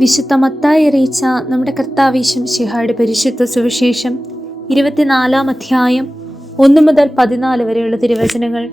വിശുദ്ധ മത്തായി അറിയിച്ച നമ്മുടെ കർത്താവീശം ശിഹായുടെ പരിശുദ്ധ സുവിശേഷം ഇരുപത്തിനാലാം അധ്യായം ഒന്ന് മുതൽ പതിനാല് വരെയുള്ള തിരുവചനങ്ങൾ.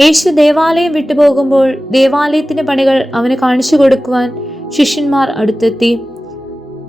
യേശു ദേവാലയം വിട്ടുപോകുമ്പോൾ ദേവാലയത്തിന്റെ പണികൾ അവന് കാണിച്ചു കൊടുക്കുവാൻ ശിഷ്യന്മാർ അടുത്തെത്തി.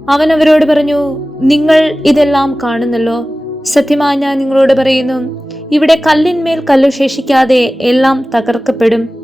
അവൻ അവരോട് പറഞ്ഞു നിങ്ങൾ ഇതെല്ലാം കാണുന്നല്ലോ. സത്യമായി ഞാൻ നിങ്ങളോട് പറയുന്നു ഇവിടെ കല്ലിന്മേൽ കല്ലു ശേഷിക്കാതെ എല്ലാം തകർക്കപ്പെടും.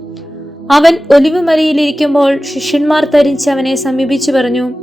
അവൻ ഒലിവുമലയിലിരിക്കുമ്പോൾ ശിഷ്യന്മാർ തരിച്ച് അവനെ സമീപിച്ചു പറഞ്ഞു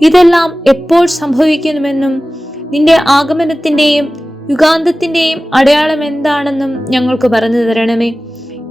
ഇതെല്ലാം എപ്പോൾ സംഭവിക്കുമെന്നും നിന്റെ ആഗമനത്തിന്റെയും യുഗാന്തത്തിന്റെയും അടയാളം എന്താണെന്നും ഞങ്ങൾക്ക് പറഞ്ഞു തരണമേ.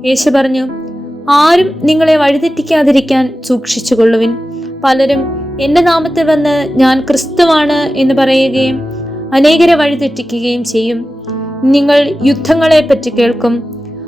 യേശു പറഞ്ഞു ആരും നിങ്ങളെ വഴിതെറ്റിക്കാതിരിക്കാൻ സൂക്ഷിച്ചുകൊള്ളുവിൻ. പലരും എന്റെ നാമത്തിൽ വന്ന് ഞാൻ ക്രിസ്തുവാണ് എന്ന് പറയുകയും അനേകരെ വഴിതെറ്റിക്കുകയും ചെയ്യും. നിങ്ങൾ യുദ്ധങ്ങളെ പറ്റി കേൾക്കും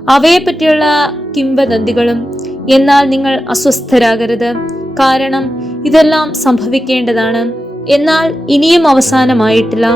അവയെപ്പറ്റിയുള്ള കിംവദന്തികളും എന്നാൽ നിങ്ങൾ അസ്വസ്ഥരാകരുത്. കാരണം ഇതെല്ലാം സംഭവിക്കേണ്ടതാണ്. എന്നാൽ ഇനിയും അവസാനമായിട്ടില്ല.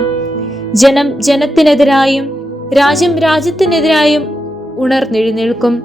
ജനം ജനത്തിനെതിരായും രാജ്യം രാജ്യത്തിനെതിരായും ഉണർന്നെഴുന്നേൽക്കും.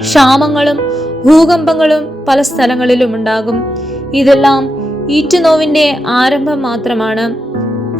ക്ഷാമങ്ങളും ഭൂകമ്പങ്ങളും പല സ്ഥലങ്ങളിലും ഉണ്ടാകും. ഇതെല്ലാം ഈറ്റുനോവിന്റെ ആരംഭം മാത്രമാണ്.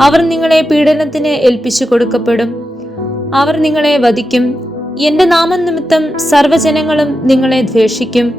അവർ നിങ്ങളെ പീഡനത്തിന് ഏൽപ്പിച്ചു കൊടുക്കപ്പെടും. അവർ നിങ്ങളെ വധിക്കും. എന്റെ നാമനിമിത്തം സർവജനങ്ങളും നിങ്ങളെ ദ്വേഷിക്കും.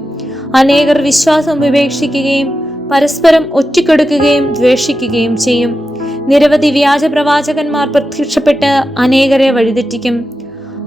അനേകർ വിശ്വാസം ഉപേക്ഷിക്കുകയും പരസ്പരം ഒറ്റക്കെടുക്കുകയും ദ്വേഷിക്കുകയും ചെയ്യും. നിരവധി വ്യാജ പ്രവാചകന്മാർ പ്രത്യക്ഷപ്പെട്ട് അനേകരെ വഴിതെറ്റിക്കും.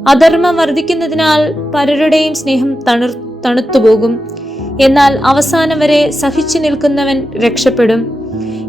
അധർമ്മം വർദ്ധിക്കുന്നതിനാൽ പലരുടെയും സ്നേഹം തണുർ തണുത്തുപോകും. എന്നാൽ അവസാനം വരെ സഹിച്ചു നിൽക്കുന്നവൻ രക്ഷപ്പെടും.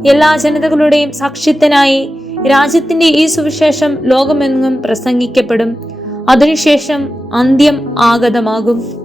എല്ലാ ജനതകളുടെയും സാക്ഷ്യത്തിനായി രാജ്യത്തിന്റെ ഈ സുവിശേഷം ലോകമെങ്ങും പ്രസംഗിക്കപ്പെടും. അതിനുശേഷം അന്ത്യം ആഗതമാകും.